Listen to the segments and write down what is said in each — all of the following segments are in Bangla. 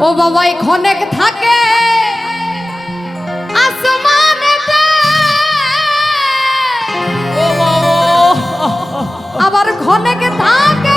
ও বাবা এখানে থাকে? আসমানেতে। ও বাবা। আবার ঘনেকে থাকে?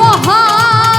মহা